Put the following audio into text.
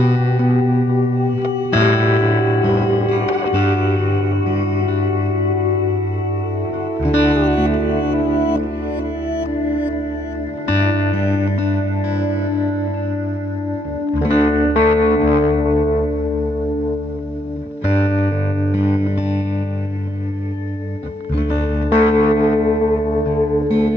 Música